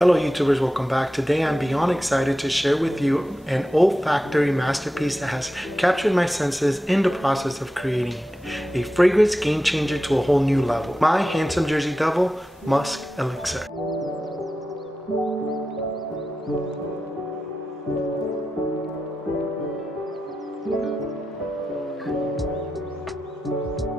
Hello YouTubers, welcome back. Today I'm beyond excited to share with you an olfactory masterpiece that has captured my senses in the process of creating it. A fragrance game changer to a whole new level. My Handsome Jersey Devil Musk Elixir.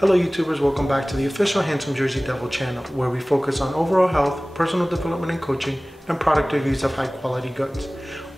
Hello YouTubers, welcome back to the official Handsome Jersey Devil channel where we focus on overall health, personal development and coaching, and product reviews of high quality goods,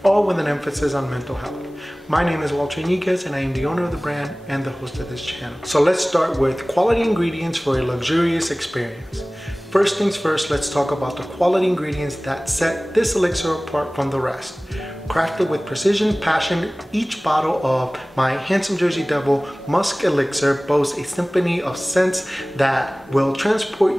all with an emphasis on mental health. My name is Walter Iniguez and I am the owner of the brand and the host of this channel. So let's start with quality ingredients for a luxurious experience. First things first, let's talk about the quality ingredients that set this elixir apart from the rest. Crafted with precision, passion, each bottle of my Handsome Jersey Devil Musk Elixir boasts a symphony of scents that will transport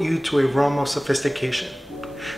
you to a realm of sophistication.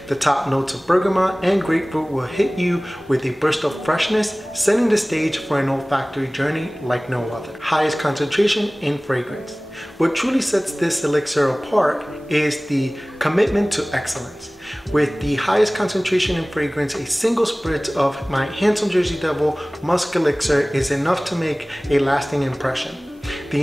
The top notes of bergamot and grapefruit will hit you with a burst of freshness, setting the stage for an olfactory journey like no other. Highest concentration in fragrance. What truly sets this elixir apart is the commitment to excellence. With the highest concentration in fragrance, a single spritz of my Handsome Jersey Devil Musk Elixir is enough to make a lasting impression. The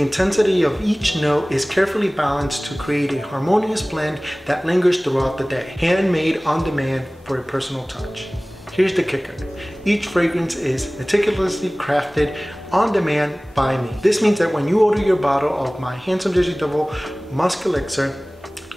intensity of each note is carefully balanced to create a harmonious blend that lingers throughout the day, handmade on demand for a personal touch. Here's the kicker. Each fragrance is meticulously crafted on demand by me. This means that when you order your bottle of my Handsome Jersey Devil Musk Elixir,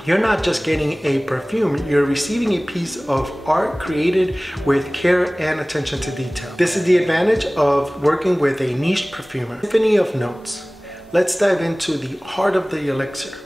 you're not just getting a perfume, you're receiving a piece of art created with care and attention to detail. This is the advantage of working with a niche perfumer. Symphony of notes. Let's dive into the heart of the elixir.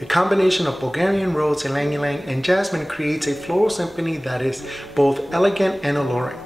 A combination of Bulgarian rose, ylang ylang, and jasmine creates a floral symphony that is both elegant and alluring.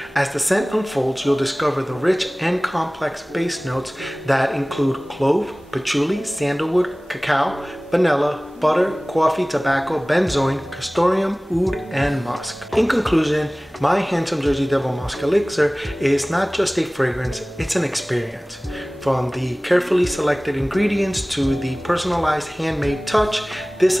As the scent unfolds, you'll discover the rich and complex base notes that include clove, patchouli, sandalwood, cacao, vanilla, butter, coffee, tobacco, benzoin, castoreum, oud, and musk. In conclusion, my Handsome Jersey Devil Musk Elixir is not just a fragrance, it's an experience. From the carefully selected ingredients to the personalized handmade touch, this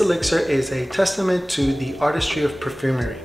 elixir is a testament to the artistry of perfumery.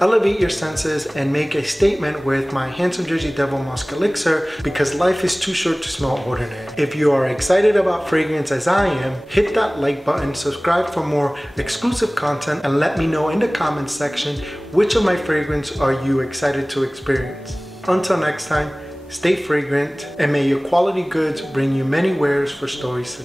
Elevate your senses and make a statement with my Handsome Jersey Devil Musk Elixir because life is too short to smell ordinary. If you are excited about fragrance as I am, hit that like button, subscribe for more exclusive content, and let me know in the comments section which of my fragrance are you excited to experience. Until next time, stay fragrant and may your quality goods bring you many wares for stories to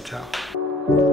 tell.